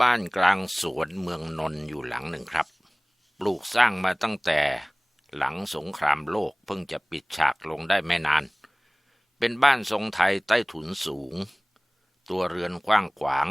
บ้านกลางสวนเมืองนนท์อยู่หลังหนึ่งครับ ปลูกสร้างมาตั้งแต่หลังสงครามโลกเพิ่งจะปิดฉากลงได้ไม่นาน เป็นบ้านทรงไทยใต้ถุนสูง ตัวเรือนกว้างขวาง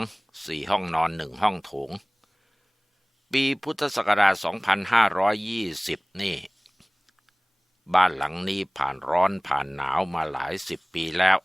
สี่ห้องนอนหนึ่งห้องโถง ปีพุทธศักราช 2520 นี่ บ้านหลังนี้ผ่านร้อนผ่านหนาวมาหลายสิบปีแล้ว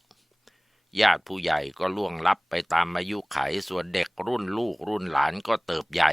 ญาติผู้ใหญ่ก็ล่วงลับไปตามอายุไขส่วนเด็กรุ่นลูกรุ่นหลานก็เติบใหญ่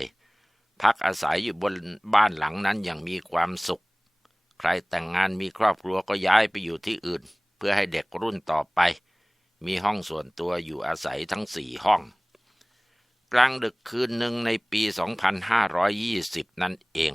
พักอาศัยอยู่บนบ้านหลังนั้นอย่างมีความสุข ใครแต่งงานมีครอบครัวก็ย้ายไปอยู่ที่อื่น เพื่อให้เด็กรุ่นต่อไป มีห้องส่วนตัวอยู่อาศัยทั้งสี่ห้อง กลางดึกคืนหนึ่งในปี 2520 นั่นเอง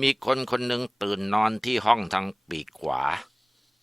มีคนคนหนึ่งตื่นนอนที่ห้องทางปีกขวา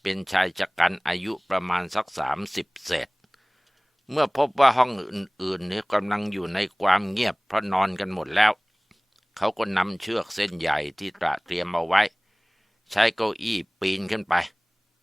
เป็นชายชะกันอายุประมาณสักสามสิบเศษ เมื่อพบว่าห้องอื่นๆนี่ยกำลังอยู่ในความเงียบเพราะนอนกันหมดแล้ว เขาก็นำเชือกเส้นใหญ่ที่ตระเตรียมเอาไว้ ใช้เก้าอี้ปีนขึ้นไป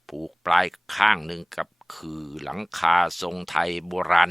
ผูกปลายข้างหนึ่งกับคือหลังคาทรงไทยโบราณ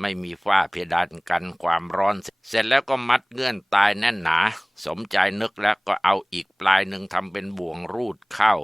ไม่มีฝ้าเพดานกันความร้อน เสร็จแล้วก็มัดเงื่อนตายแน่นหนา สมใจนึกแล้วก็เอาอีกปลายหนึ่งทำเป็นบ่วงรูดเข้า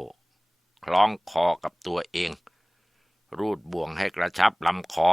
ล้องคอกับตัวเอง รูดบ่วงให้กระชับลำคอ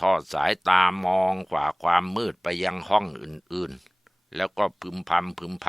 ทอดสายตามองขวาความมืดไปยังห้องอื่นๆ แล้วก็พึมพำพึมพ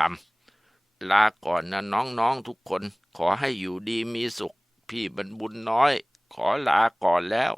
ำลาก่อนนะน้องๆทุกคน ขอให้อยู่ดีมีสุข พี่บรรบุญน้อย ขอลาก่อนแล้ว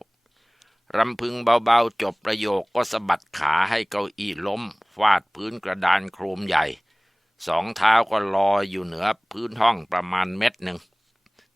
รำพึงเบาๆ จบประโยคก็สะบัดขาให้เก้าอี้ล้ม ฟาดพื้นกระดานโครมใหญ่ สองเท้าก็ลอยอยู่เหนือพื้นห้องประมาณเม็ดหนึ่ง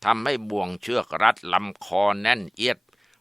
ทำให้บ่วงเชือกรัดลำคอแน่นเอียด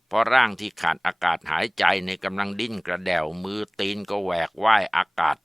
เพราะร่างที่ขาดอากาศหายใจในกำลังดิ้นกระเดวมือตีนก็แหวกว่ายอากาศ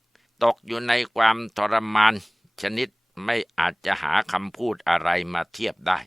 ตกอยู่ในความทรมาน ชนิดไม่อาจจะหาคำพูดอะไรมาเทียบได้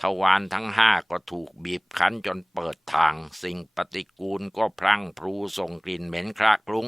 ทวารทั้งห้าก็ถูกบีบคั้นจนเปิดทาง สิ่งปฏิกูลก็พลังพรูส่งกลิ่นเหม็นคละคลุ้ง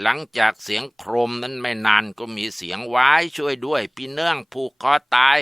หลังจากเสียงโครมนั้นไม่นานก็มีเสียงว้ายช่วยด้วย พี่เนื่องผูกคอตาย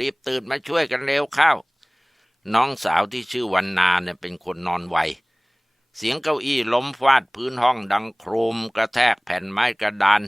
รีบตื่นมาช่วยกันเร็วเข้า น้องสาวที่ชื่อวันนาเนี่ยเป็นคนนอนไว เสียงเก้าอี้ล้มฟาดพื้นห้องดังโครมกระแทกแผ่นไม้กระดาน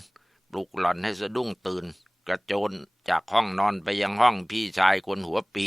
ปลุกหล่อนให้สะดุ้งตื่น กระโจนจากห้องนอนไปยังห้องพี่ชายคนหัวปี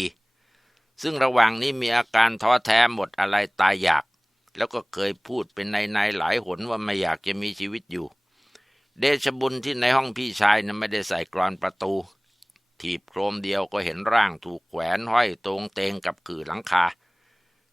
ซึ่งระหว่างนี้มีอาการท้อแท้หมดอะไรตายอยาก แล้วก็เคยพูดเป็นในในหลายหนว่าไม่อยากจะมีชีวิตอยู่ เดชบุญที่ในห้องพี่ชายนั้นไม่ได้ใส่กรอนประตู ถีบโครมเดียวก็เห็นร่างถูกแขวนห้อยตรงเตงกับขื่อหลังคา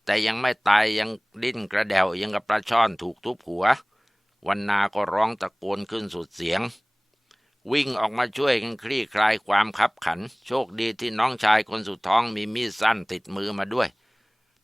แต่ยังไม่ตายยังดิ้นกระเดวยังกับปลาช่อนถูกทุบหัว วันนาก็ร้องตะโกนขึ้นสุดเสียง วิ่งออกมาช่วยกันคลี่คลายความคับขัน โชคดีที่น้องชายคนสุดท้องมีมีดสั้นติดมือมาด้วย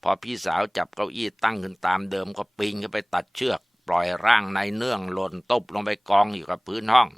พอพี่สาวจับเก้าอี้ตั้งขึ้นตามเดิมก็ปีนเข้าไปตัดเชือก ปล่อยร่างในเนื่องหล่นตบลงไปกองอยู่กับพื้นห้อง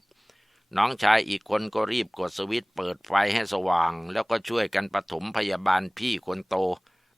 น้องชายอีกคนก็รีบกดสวิตช์เปิดไฟให้สว่าง แล้วก็ช่วยกันปฐมพยาบาลพี่คนโต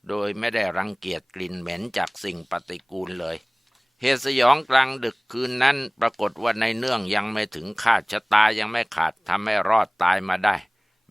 โดยไม่ได้รังเกียจกลิ่นเหม็นจากสิ่งปฏิกูลเลย เหตุสยองกลางดึกคืนนั้นปรากฏว่าในเนื่องยังไม่ถึงคาดชะตายังไม่ขาดทำให้รอดตายมาได้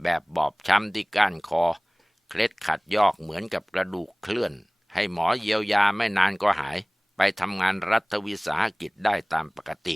แบบบอบช้ำที่ก้านคอ เคล็ดขัดยอกเหมือนกับกระดูกเคลื่อน ให้หมอเยียวยาไม่นานก็หาย ไปทำงานรัฐวิสาหกิจได้ตามปกติ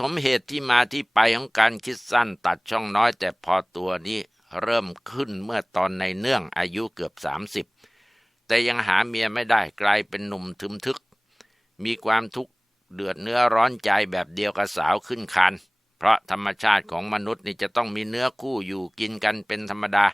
ฐมเหตุที่มาที่ไปของการคิดสั้นตัดช่องน้อยแต่พอตัวนี้เริ่มขึ้นเมื่อตอนในเนื่องอายุเกือบ 30 แต่ยังหาเมียไม่ได้กลายเป็นหนุ่มทึมทึก มีความทุกข์เดือดเนื้อร้อนใจแบบเดียวกับสาวขึ้นคานเพราะธรรมชาติของมนุษย์นี่จะต้องมีเนื้อคู่อยู่กินกันเป็นธรรมดา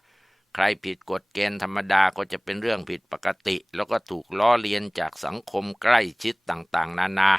ใครผิดกฎเกณฑ์ธรรมดาก็จะเป็นเรื่องผิดปกติ แล้วก็ถูกล้อเลียนจากสังคมใกล้ชิดต่างๆ นานา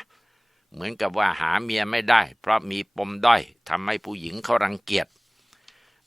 เหมือนกับว่าหาเมียไม่ได้ เพราะมีปมด้อยทำให้ผู้หญิงเขารังเกียจ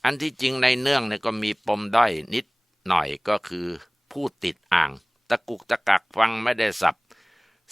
อันที่จริงในเนื่องเนี่ยก็มีปมด้อยนิดหน่อยก็คือพูดติดอ่าง ตะกุกตะกักฟังไม่ได้สับ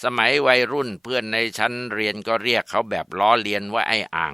สมัยวัยรุ่นเพื่อนในชั้นเรียนก็เรียกเขาแบบล้อเลียนว่าไอ้อ่าง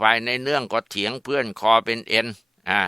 ฝ่ายในเนื่องก็เถียงเพื่อนคอเป็นเอ็น อ่า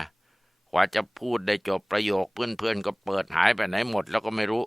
กว่าจะพูดได้จบประโยคเพื่อนๆก็เปิดหายไปไหนหมดแล้วก็ไม่รู้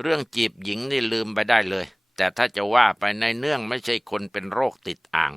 เรื่องจีบหญิงนี่ลืมไปได้เลย แต่ถ้าจะว่าไปในเนื่องไม่ใช่คนเป็นโรคติดอ่าง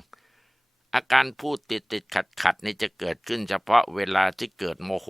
อาการพูดติดติดขัดขัดนี่จะเกิดขึ้นเฉพาะเวลาที่เกิดโมโห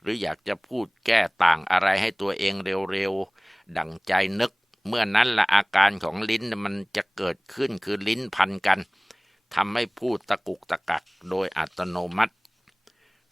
หรืออยากจะพูดแก้ต่างอะไรให้ตัวเองเร็วๆ ดังใจนึก เมื่อนั้นละอาการของลิ้นมันจะเกิดขึ้นคือลิ้นพันกันทำให้พูดตะกุกตะกักโดยอัตโนมัติ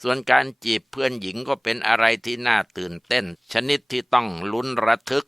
ส่วนการจีบเพื่อนหญิงก็เป็นอะไรที่น่าตื่นเต้น ชนิดที่ต้องลุ้นระทึก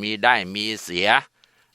มีได้มีเสีย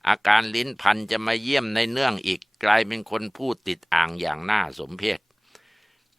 อาการลิ้นพันจะมาเยี่ยมในเนื่องอีกกลายเป็นคนพูดติดอ่างอย่างน่าสมเพช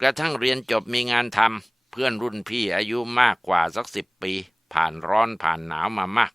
กระทั่งเรียนจบมีงานทำเพื่อนรุ่นพี่อายุมากกว่าสักสิบปี ผ่านร้อนผ่านหนาวมามาก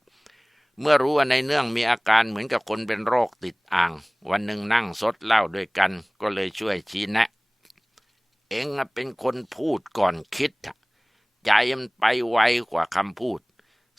เมื่อรู้ว่าในเนื่องมีอาการเหมือนกับคนเป็นโรคติดอ่าง วันหนึ่งนั่งซดเหล้าด้วยกัน ก็เลยช่วยชี้แนะ เองเป็นคนพูดก่อนคิดใจมันไปไวกว่าคำพูด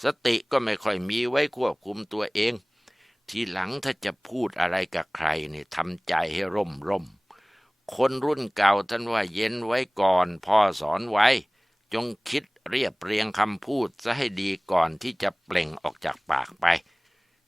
สติก็ไม่ค่อยมีไว้ควบคุมตัวเอง ทีหลังถ้าจะพูดอะไรกับใครเนี่ยทำใจให้ร่มร่ม คนรุ่นเก่าท่านว่าเย็นไว้ก่อน พ่อสอนไว้ จงคิดเรียบเรียงคำพูดซะให้ดีก่อนที่จะเปล่งออกจากปากไป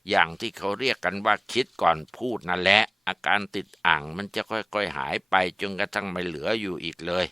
อย่างที่เขาเรียกกันว่าคิดก่อนพูดนั่นแหละ อาการติดอ่างมันจะค่อยๆหายไปจนกระทั่งไม่เหลืออยู่อีกเลย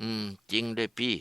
อืม จริงด้วยพี่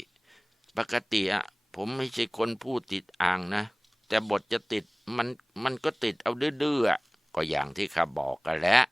ปกติอะผมไม่ใช่คนพูดติดอ่างนะ แต่บทจะติดมันมันก็ติดเอาดื้อๆก็อย่างที่ข้าบอกกันแล้ว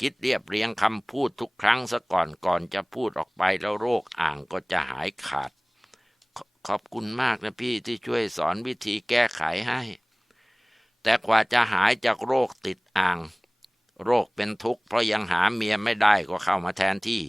คิดเรียบเรียงคำพูดทุกครั้งซะก่อนก่อนจะพูดออกไปแล้วโรคอ่างก็จะหายขาดขขอบคุณมากนะพี่ที่ช่วยสอนวิธีแก้ไขให้ แต่กว่าจะหายจากโรคติดอ่าง โรคเป็นทุกข์เพราะยังหาเมียไม่ได้ก็เข้ามาแทนที่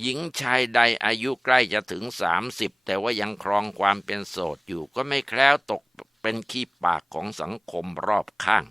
หญิงชายใดอายุใกล้จะถึงสามสิบแต่ว่ายังครองความเป็นโสดอยู่ก็ไม่แคล้วตก เป็นขี้ปากของสังคมรอบข้าง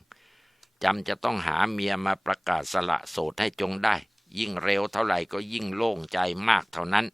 จำจะต้องหาเมียมาประกาศสละโสดให้จงได้ ยิ่งเร็วเท่าไหร่ก็ยิ่งโล่งใจมากเท่านั้น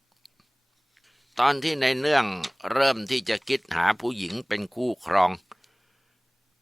ตอนที่ในเนื่องเริ่มที่จะคิดหาผู้หญิงเป็นคู่ครอง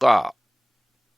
ก็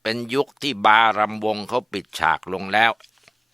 เป็นยุคที่บารำวงเขาปิดฉากลงแล้ว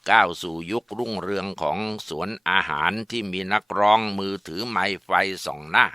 ก้าวสู่ยุครุ่งเรืองของสวนอาหารที่มีนักร้องมือถือไม้ไฟส่องหน้า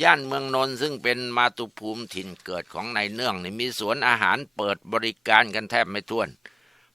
ย่านเมืองนนท์ซึ่งเป็นมาตุภูมิถิ่นเกิดของนายเนื่องนี่มีสวนอาหารเปิดบริการกันแทบไม่ถ้วน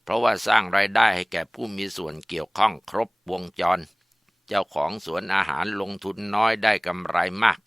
เพราะว่าสร้างรายได้ให้แก่ผู้มีส่วนเกี่ยวข้องครบวงจร เจ้าของสวนอาหารลงทุนน้อยได้กำไรมาก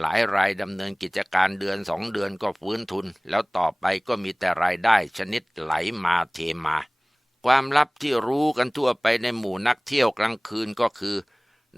หลายรายดำเนินกิจการเดือนสองเดือนก็ฟื้นทุน แล้วต่อไปก็มีแต่รายได้ชนิดไหลมาเทมา ความลับที่รู้กันทั่วไปในหมู่นักเที่ยวกลางคืนก็คือ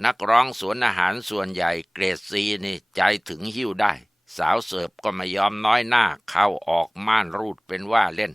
นักร้องสวนอาหารส่วนใหญ่เกรดซีนี่ใจถึงหิ้วได้ สาวเสิร์ฟก็ไม่ยอมน้อยหน้าเข้าออกม่านรูดเป็นว่าเล่น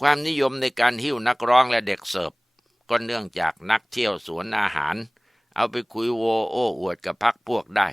ความนิยมในการหิ้วนักร้องและเด็กเสิร์ฟก็เนื่องจากนักเที่ยวสวนอาหาร เอาไปคุยโวโอ้อวดกับพักพวกได้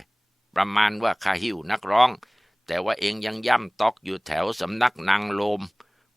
ประมาณว่าข้าหิ้วนักร้อง แต่ว่าเองยังย่ำตอกอยู่แถวสำนักนางโลม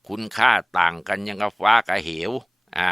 คุณค่าต่างกันยังกับฟ้ากับเหว อ่า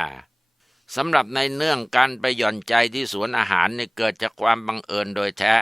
สำหรับในเนื่องการไปหย่อนใจที่สวนอาหารนี่เกิดจากความบังเอิญโดยแท้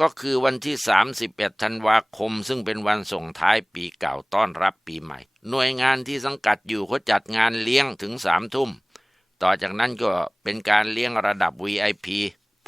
ก็คือวันที่ 31 ธันวาคม ซึ่งเป็นวันส่งท้ายปีเก่าต้อนรับปีใหม่ หน่วยงานที่สังกัดอยู่เขาจัดงานเลี้ยงถึงสามทุ่ม ต่อจากนั้นก็เป็นการเลี้ยงระดับ VIP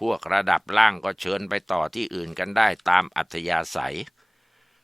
พวกระดับล่างก็เชิญไปต่อที่อื่นกันได้ตามอัธยาศัย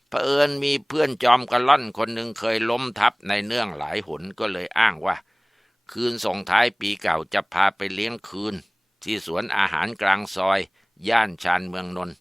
เผอิญมีเพื่อนจอมกระล่อนคนหนึ่งเคยล้มทับในเนื่องหลายหนก็เลยอ้างว่า คืนส่งท้ายปีเก่าจะพาไปเลี้ยงคืน ที่สวนอาหารกลางซอย ย่านชานเมืองนนท์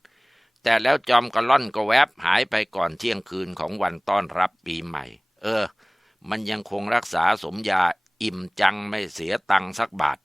แต่แล้วจอมกระล่อนก็แวบหายไปก่อนเที่ยงคืนของวันต้อนรับปีใหม่ เออ มันยังคงรักษาสมยาอิ่มจังไม่เสียตังค์สักบาท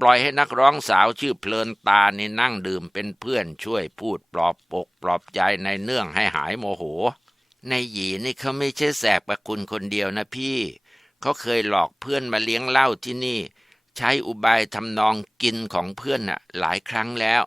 ปล่อยให้นักร้องสาวชื่อเพลินตาในนั่งดื่มเป็นเพื่อนช่วยพูดปลอบปกปลอบใจในเนื่องให้หายโมโห ในหยีนี่เขาไม่ใช่แสบประคุณคนเดียวนะพี่ เขาเคยหลอกเพื่อนมาเลี้ยงเหล้าที่นี่ ใช้อุบายทำนองกินของเพื่อนน่ะ หลายครั้งแล้ว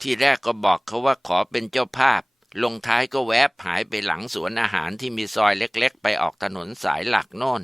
ที่แรกก็บอกเขาว่าขอเป็นเจ้าภาพ ลงท้ายก็แวบหายไปหลังสวนอาหารที่มีซอยเล็กๆ ไปออกถนนสายหลักโน่น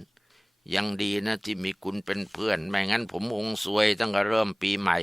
ยังดีนะที่มีคุณเป็นเพื่อน ไม่งั้นผมคงซวยตั้งแต่เริ่มปีใหม่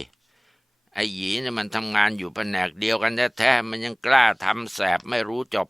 ไอ้หยีเนี่ยมันทำงานอยู่แผนกเดียวกันแท้ๆมันยังกล้าทำแสบไม่รู้จบ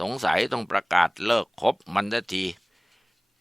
สงสัยต้องประกาศเลิกคบมันทันที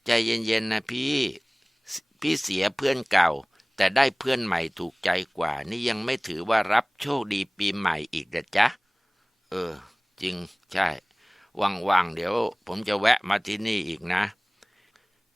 ใจเย็นๆนะพี่ พี่เสียเพื่อนเก่า แต่ได้เพื่อนใหม่ถูกใจกว่า นี่ยังไม่ถือว่ารับโชคดีปีใหม่อีกเด็ดจ๊ะ เออ จริงใช่ ว่างๆเดี๋ยว ผมจะแวะมาที่นี่อีกนะ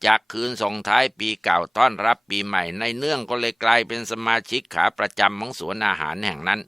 จากคืนส่งท้ายปีเก่าต้อนรับปีใหม่ ในเนื่องก็เลยกลายเป็นสมาชิกขาประจำของสวนอาหารแห่งนั้น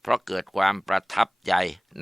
เพราะเกิดความประทับใจ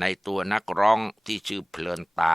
ในตัวนักร้องที่ชื่อเพลินตา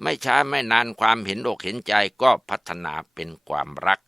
ไม่ช้าไม่นานความเห็นอกเห็นใจก็พัฒนาเป็นความรัก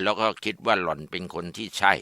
แล้วก็คิดว่าหล่อนเป็นคนที่ใช่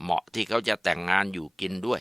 เหมาะที่เขาจะแต่งงานอยู่กินด้วย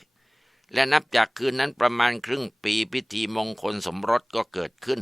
และนับจากคืนนั้นประมาณครึ่งปีพิธีมงคลสมรสก็เกิดขึ้น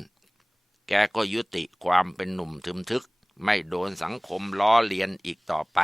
แกก็ยุติความเป็นหนุ่มทึมทึก ไม่โดนสังคมล้อเลียนอีกต่อไป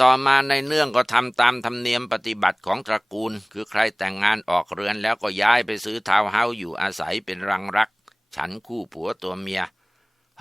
ต่อมาในเนื่องก็ทำตามธรรมเนียมปฏิบัติของตระกูล คือใครแต่งงานออกเรือนแล้วก็ย้ายไปซื้อทาวเฮาส์อยู่อาศัยเป็นรังรัก ฉันคู่ผัวตัวเมีย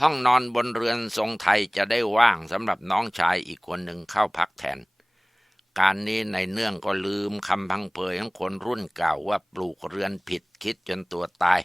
ห้องนอนบนเรือนทรงไทยจะได้ว่างสำหรับน้องชายอีกคนหนึ่งเข้าพักแทน การนี้ในเนื่องก็ลืมคำพังเพยของคนรุ่นเก่าว่าปลูกเรือนผิดคิดจนตัวตาย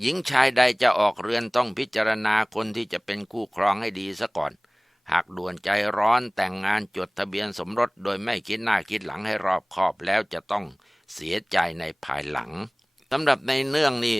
หญิงชายใดจะออกเรือนต้องพิจารณาคนที่จะเป็นคู่ครองให้ดีซะก่อน หากด่วนใจร้อนแต่งงานจดทะเบียนสมรสโดยไม่คิดหน้าคิดหลังให้รอบคอบแล้วจะต้องเสียใจในภายหลังสำหรับในเนื่องนี่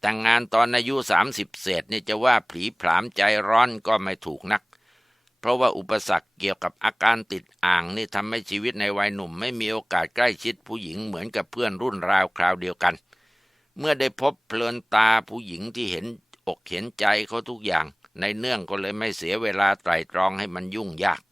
แต่งงานตอนอายุสามสิบเศษนี่จะว่าผีผามใจร้อนก็ไม่ถูกนัก เพราะว่าอุปสรรคเกี่ยวกับอาการติดอ่างนี่ทำให้ชีวิตในวัยหนุ่ม ไม่มีโอกาสใกล้ชิดผู้หญิงเหมือนกับเพื่อนรุ่นราวคราวเดียวกัน เมื่อได้พบเพลินตาผู้หญิงที่เห็นอกเห็นใจเขาทุกอย่าง ในเนื่องก็เลยไม่เสียเวลาไตรตรองให้มันยุ่งยาก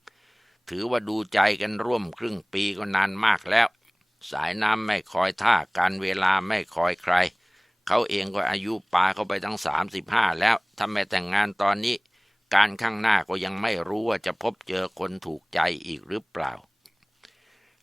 ถือว่าดูใจกันร่วมครึ่งปีก็นานมากแล้ว สายน้ำไม่คอยท่าการเวลาไม่คอยใคร เขาเองก็อายุปาเขาไปทั้งสามสิบห้าแล้วถ้าไม่แต่งงานตอนนี้ การข้างหน้าก็ยังไม่รู้ว่าจะพบเจอคนถูกใจอีกหรือเปล่า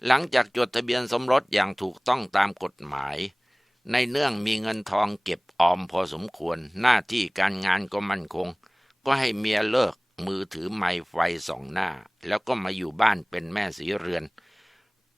หลังจากจดทะเบียนสมรสอย่างถูกต้องตามกฎหมายในเนื่องมีเงินทองเก็บออมพอสมควรหน้าที่การงานก็มั่นคง ก็ให้เมียเลิกมือถือไม้ไฟสองหน้า แล้วก็มาอยู่บ้านเป็นแม่สีเรือน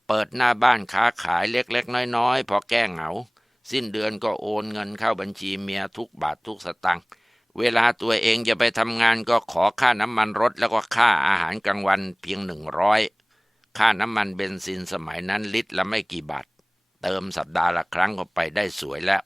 เปิดหน้าบ้านค้าขายเล็กๆ น้อยๆ พอแก้เหงา สิ้นเดือนก็โอนเงินเข้าบัญชีเมียทุกบาททุกสตังค์เวลาตัวเองจะไปทำงานก็ขอค่าน้ำมันรถแล้วก็ค่าอาหารกลางวันเพียงหนึ่งร้อยค่าน้ำมันเบนซินสมัยนั้นลิตรละไม่กี่บาท เติมสัปดาห์ละครั้งก็ไปได้สวยแล้ว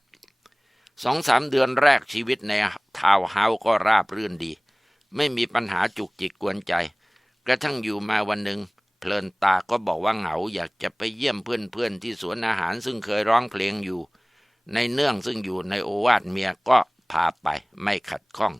สองสามเดือนแรกชีวิตในทาวเฮาก็ราบรื่นดี ไม่มีปัญหาจุกจิกกวนใจ กระทั่งอยู่มาวันหนึ่งเพลินตาก็บอกว่าเหงาอยากจะไปเยี่ยมเพื่อนๆที่สวนอาหารซึ่งเคยร้องเพลงอยู่ ในเนื่องซึ่งอยู่ในโอวาทเมียก็พาไปไม่ขัดข้อง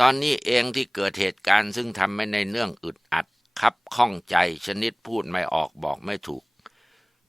ตอนนี้เองที่เกิดเหตุการณ์ซึ่งทำให้ในเนื่องอึดอัดคับข้องใจชนิดพูดไม่ออกบอกไม่ถูก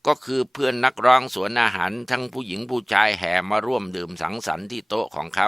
ก็คือเพื่อนนักร้องสวนอาหารทั้งผู้หญิงผู้ชายแห่มาร่วมดื่มสังสรรค์ที่โต๊ะของเขา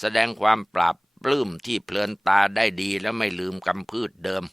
แสดงความปราบปลื้มที่เพลินตาได้ดีและไม่ลืมกำพืชเดิม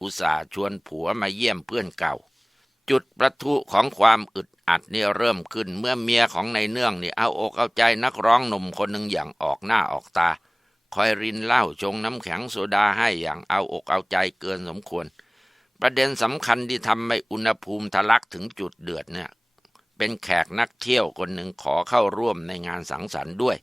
อุตส่าห์ชวนผัวมาเยี่ยมเพื่อนเก่า จุดประทุของความอึดอัดนี่เริ่มขึ้นเมื่อเมียของในเนื่องนี่เอาอกเอาใจนักร้องหนุ่มคนหนึ่งอย่างออกหน้าออกตา คอยรินเหล้าชงน้ำแข็งโซดาให้อย่างเอาอกเอาใจเกินสมควร ประเด็นสำคัญที่ทำให้อุณหภูมิทะลักถึงจุดเดือดเนี่ย เป็นแขกนักเที่ยวคนหนึ่งขอเข้าร่วมในงานสังสรรค์ด้วย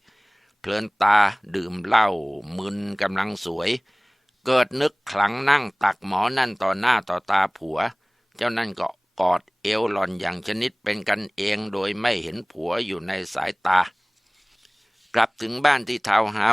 เพลินตาดื่มเหล้ามึนกำลังสวย เกิดนึกขลังนั่งตักหมอนั่นต่อหน้าต่อตาผัว เจ้านั่นก็กอดเอวหล่อนอย่างชนิดเป็นกันเองโดยไม่เห็นผัวอยู่ในสายตา กลับถึงบ้านที่ทาวเฮา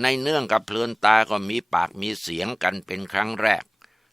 ในเนื่องกับเพลินตาก็มีปากมีเสียงกันเป็นครั้งแรก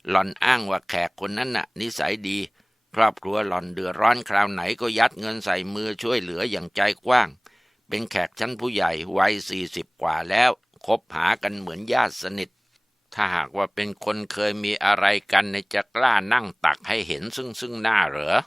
หล่อนอ้างว่าแขกคนนั้นน่ะ นิสัยดี ครอบครัวหล่อนเดือดร้อนคราวไหนก็ยัดเงินใส่มือช่วยเหลืออย่างใจกว้าง เป็นแขกชั้นผู้ใหญ่วัยสี่สิบกว่าแล้วคบหากันเหมือนญาติสนิท ถ้าหากว่าเป็นคนเคยมีอะไรกันในจะกล้านั่งตักให้เห็นซึ่งซึ่งหน้าเหรอ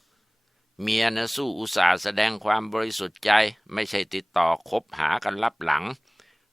เมียนะสู้อุตส่าห์แสดงความบริสุทธิ์ใจ ไม่ใช่ติดต่อคบหากันลับหลัง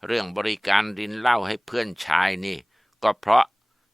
เรื่องบริการรินเหล้าให้เพื่อนชายนี่ ก็เพราะ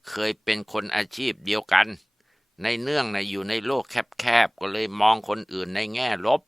เคยเป็นคนอาชีพเดียวกัน ในเนื่องในอยู่ในโลกแคบๆ ก็เลยมองคนอื่นในแง่ลบ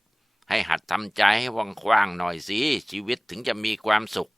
ให้หัดทำใจให้ว่างๆหน่อยสิชีวิตถึงจะมีความสุข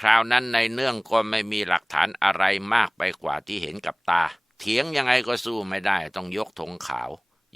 คราวนั้นในเนื่องก็ไม่มีหลักฐานอะไรมากไปกว่าที่เห็นกับตา เถียงยังไงก็สู้ไม่ได้ต้องยกธงขาว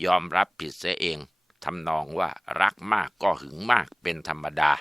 ยอมรับผิดเสียเองทำนองว่ารักมากก็หึงมากเป็นธรรมดา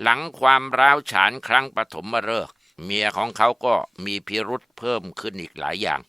หลังความร้าวฉานครั้งปฐมฤกษ์ เมียของเขาก็มีพิรุษเพิ่มขึ้นอีกหลายอย่าง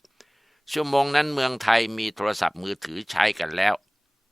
ชั่วโมงนั้นเมืองไทยมีโทรศัพท์มือถือใช้กันแล้ว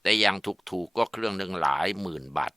แต่ยังถูกๆกก็เครื่องหนึ่งหลายหมื่นบาท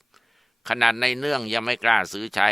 ขนาดในเนื่องยังไม่กล้าซื้อใช้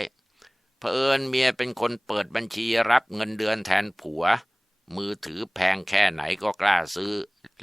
เผอิญเมียเป็นคนเปิดบัญชีรับเงินเดือนแทนผัว มือถือแพงแค่ไหนก็กล้าซื้อ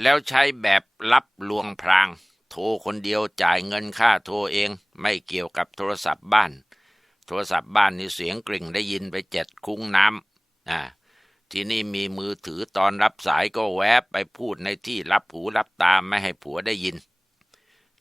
แล้วใช้แบบรับลวงพราง โทรคนเดียวจ่ายเงินค่าโทรเองไม่เกี่ยวกับโทรศัพท์บ้าน โทรศัพท์บ้านนี่เสียงกริ่งได้ยินไปเจ็ดคุ้งน้ำอ่าที่นี่มีมือถือตอนรับสายก็แวบไปพูดในที่รับหูรับตาไม่ให้ผัวได้ยิน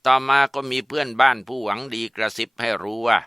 ต่อมาก็มีเพื่อนบ้านผู้หวังดีกระซิบให้รู้ว่า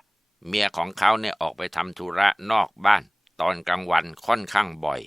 เมียของเขาเนี่ยออกไปทำธุระนอกบ้าน ตอนกลางวันค่อนข้างบ่อย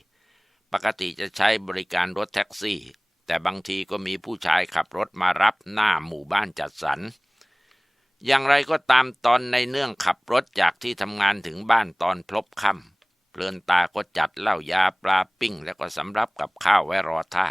ปกติจะใช้บริการรถแท็กซี่ แต่บางทีก็มีผู้ชายขับรถมารับหน้าหมู่บ้านจัดสรร อย่างไรก็ตามตอนในเนื่องขับรถจากที่ทำงานถึงบ้านตอนพลบค่ำเพลินตาก็จัดเหล้ายาปลาปิ้ง แล้วก็สำรับกับข้าวไว้รอท่า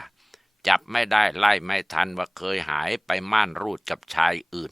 จับไม่ได้ไล่ไม่ทันว่าเคยหายไปม่านรูดกับชายอื่น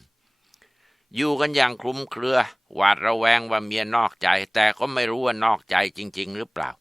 อยู่กันอย่างคลุมเครือ หวาดระแวงว่าเมียนอกใจ แต่ก็ไม่รู้ว่านอกใจจริง ๆ หรือเปล่า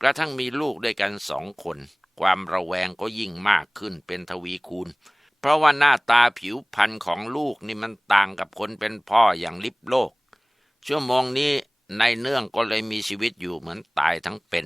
กระทั่งมีลูกด้วยกันสองคน ความระแวงก็ยิ่งมากขึ้นเป็นทวีคูณ เพราะว่าหน้าตาผิวพรรณของลูกนี่มันต่างกับคนเป็นพ่ออย่างลิบโลก ชั่วโมงนี้ในเนื่องก็เลยมีชีวิตอยู่เหมือนตายทั้งเป็น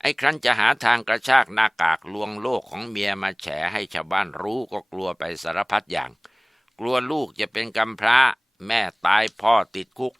ไอ้ครั้นจะหาทางกระชากหน้ากากลวงโลกของเมียมาแฉให้ชาวบ้านรู้ก็กลัวไปสารพัดอย่าง กลัวลูกจะเป็นกำพร้า แม่ตายพ่อติดคุก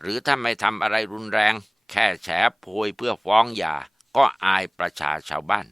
หรือถ้าไม่ทำอะไรรุนแรง แค่แฉโพยเพื่อฟ้องหย่าก็อายประชาชาวบ้าน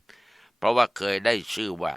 เพราะว่าเคยได้ชื่อว่า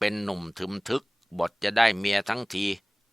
เป็นหนุ่มทึมทึก บทจะได้เมียทั้งที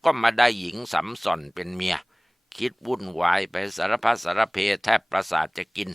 ก็มาได้หญิงสำส่อนเป็นเมีย คิดวุ่นวายไปสารพัดสารเพแทบประสาทจะกิน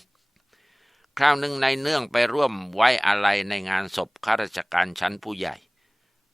คราวหนึ่งในเนื่องไปร่วมไว้อาลัยในงานศพข้าราชการชั้นผู้ใหญ่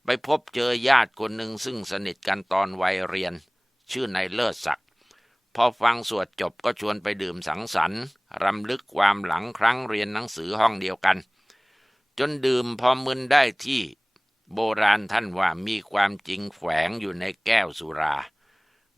ไปพบเจอญาติคนหนึ่งซึ่งสนิทกันตอนวัยเรียน ชื่อนายเลิศศักดิ์พอฟังสวดจบก็ชวนไปดื่มสังสรรค์รำลึกความหลังครั้งเรียนหนังสือห้องเดียวกัน จนดื่มพอมึนได้ที่ โบราณท่านว่ามีความจริงแฝงอยู่ในแก้วสุรา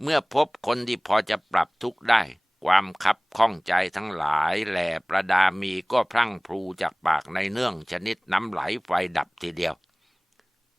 เมื่อพบคนที่พอจะปรับทุกข์ได้ ความคับข้องใจทั้งหลายแหล่ประดามีก็พรั่งพรูจากปากในเนื่องชนิดน้ำไหลไฟดับทีเดียว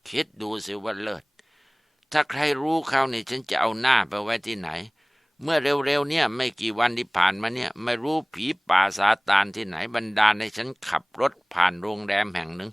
คิดดูสิว่าเลิศ ถ้าใครรู้เขานี่ฉันจะเอาหน้าไปไว้ที่ไหน เมื่อเร็วๆเนี่ยไม่กี่วันที่ผ่านมาเนี่ย ไม่รู้ผีป่าซาตานที่ไหนบันดาลให้ฉันขับรถผ่านโรงแรมแห่งหนึ่ง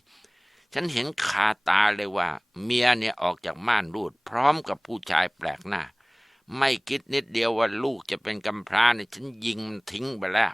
ฉันเห็นคาตาเลยว่า เมียเนี่ยออกจากม่านรูด พร้อมกับผู้ชายแปลกหน้า ไม่คิดนิดเดียวว่าลูกจะเป็นกำพร้าเนี่ยฉันยิงมันทิ้งไปแล้ว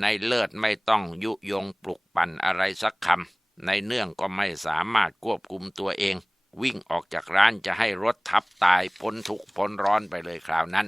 ในเลิศไม่ต้องยุยงปลุกปั่นอะไรสักคำในเนื่องก็ไม่สามารถควบคุมตัวเอง วิ่งออกจากร้านจะให้รถทับตายพ้นทุกพ้นร้อนไปเลยคราวนั้น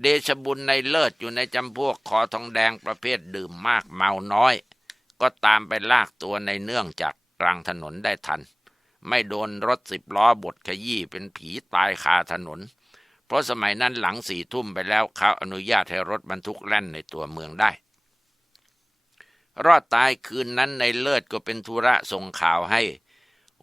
เดชบุญในเลิศอยู่ในจำพวกคอทองแดงประเภทดื่มมากเมาน้อย ก็ตามไปลากตัวในเนื่องจากกลางถนนได้ทัน ไม่โดนรถสิบล้อบดขยี้เป็นผีตายคาถนน เพราะสมัยนั้นหลังสี่ทุ่มไปแล้วเขาอนุญาตให้รถบรรทุกแล่นในตัวเมืองได้ รอดตายคืนนั้นในเลิศก็เป็นธุระส่งข่าวให้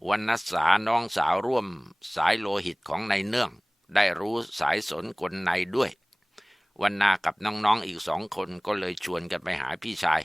วันนัสาน้องสาวร่วมสายโลหิตของในเนื่อง ได้รู้สายสนกลในด้วยวันนากับน้องๆอีกสองคนก็เลยชวนกันไปหาพี่ชาย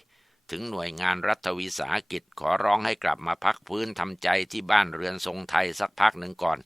ถึงหน่วยงานรัฐวิสาหกิจขอร้องให้กลับมาพักพื้นทำใจที่บ้านเรือนทรงไทยสักพักหนึ่งก่อน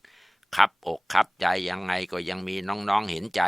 คับอกคับใจยังไงก็ยังมีน้องๆเห็นใจ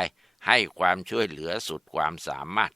ให้ความช่วยเหลือสุดความสามารถ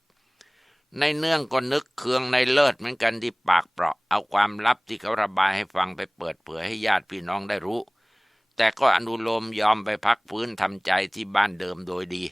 ในเนื่องก็นึกเคืองในเลิศเหมือนกันที่ปากเปราะ เอาความลับที่เขาระบายให้ฟังไปเปิดเผยให้ญาติพี่น้องได้รู้ แต่ก็อนุโลมยอมไปพักพื้นทำใจที่บ้านเดิมโดยดี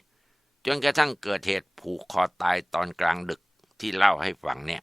จนกระทั่งเกิดเหตุผูกคอตายตอนกลางดึกที่เล่าให้ฟังเนี่ย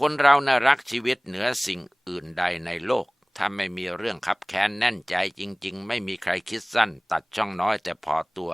คนเราน่ารักชีวิตเหนือสิ่งอื่นใดในโลก ถ้าไม่มีเรื่องคับแค้นแน่นใจจริง ๆ ไม่มีใครคิดสั้น ตัดช่องน้อยแต่พอตัว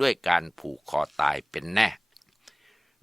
ด้วยการผูกคอตายเป็นแน่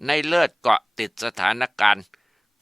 ในเลิศเกาะติดสถานการณ์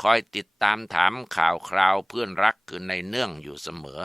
คอยติดตามถามข่าวคราวเพื่อนรักคือในเนื่องอยู่เสมอ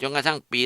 จนกระทั่งปี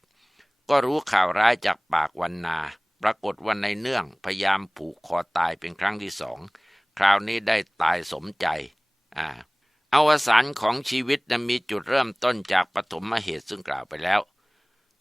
2530 ก็รู้ข่าวร้ายจากปากวันนา ปรากฏวันในเนื่องพยายามผูกคอตายเป็นครั้งที่สอง คราวนี้ได้ตายสมใจอ่าอวสานของชีวิตนะมีจุดเริ่มต้นจากปฐมเหตุซึ่งกล่าวไปแล้ว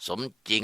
สมจริง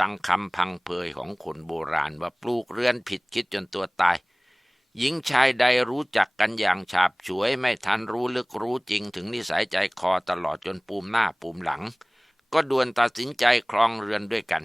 ดังคำพังเพยของคนโบราณว่าปลูกเรือนผิดคิดจนตัวตาย หญิงชายใดรู้จักกันอย่างฉาบฉวยไม่ทันรู้ลึกรู้จริงถึงนิสัยใจคอตลอดจนปูมหน้าปูมหลัง ก็ด่วนตัดสินใจครองเรือนด้วยกัน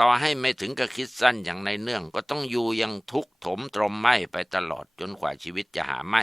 ต่อให้ไม่ถึงกับคิดสั้นอย่างในเนื่อง ก็ต้องอยู่ยังทุกข์ถมตรมไหมไปตลอดจนกว่าชีวิตจะหาไม่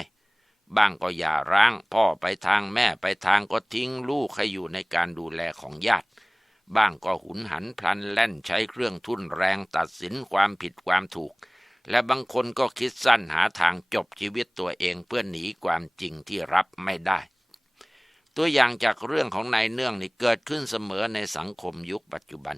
บ้างก็อย่าร้าง พ่อไปทางแม่ไปทางก็ทิ้งลูกให้อยู่ในการดูแลของญาติ บ้างก็หุนหันพลันแล่นใช้เครื่องทุ่นแรงตัดสินความผิดความถูก และบางคนก็คิดสั้นหาทางจบชีวิตตัวเองเพื่อหนีความจริงที่รับไม่ได้ ตัวอย่างจากเรื่องของนายเนื่องนี่เกิดขึ้นเสมอในสังคมยุคปัจจุบัน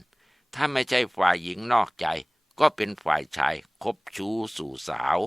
ถ้าไม่ใช่ฝ่ายหญิงนอกใจ ก็เป็นฝ่ายชายคบชู้สู่สาว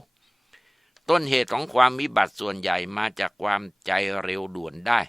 ต้นเหตุของความวิบัติส่วนใหญ่มาจากความใจเร็วด่วนได้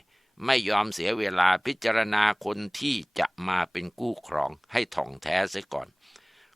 ไม่ยอมเสียเวลาพิจารณาคนที่จะมาเป็นกู้ครองให้ถ่องแท้เสียก่อน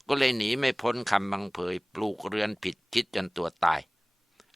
ก็เลยหนีไม่พ้นคำพังเพยปลูกเรือนผิดคิดจนตัวตาย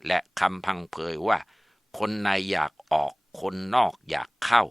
และคำพังเพยว่า คนในอยากออกคนนอกอยากเข้า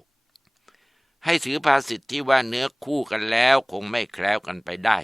ให้ถือภาษิตที่ว่าเนื้อคู่กันแล้วคงไม่แคล้วกันไปได้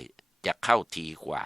จะเข้าทีกว่า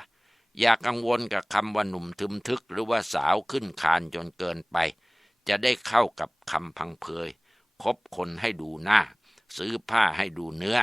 อย่ากังวลกับคำว่าหนุ่มทึมทึกหรือว่าสาวขึ้นคานจนเกินไป จะได้เข้ากับคำพังเพยคบคนให้ดูหน้า ซื้อผ้าให้ดูเนื้อ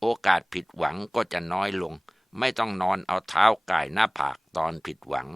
โอกาสผิดหวังก็จะน้อยลง ไม่ต้องนอนเอาเท้าก่ายหน้าผากตอนผิดหวัง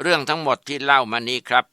เรื่องทั้งหมดที่เล่ามานี้ครับ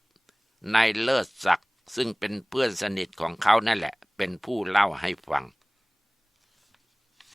นายเลิศศักดิ์ซึ่งเป็นเพื่อนสนิทของเขานั่นแหละ เป็นผู้เล่าให้ฟัง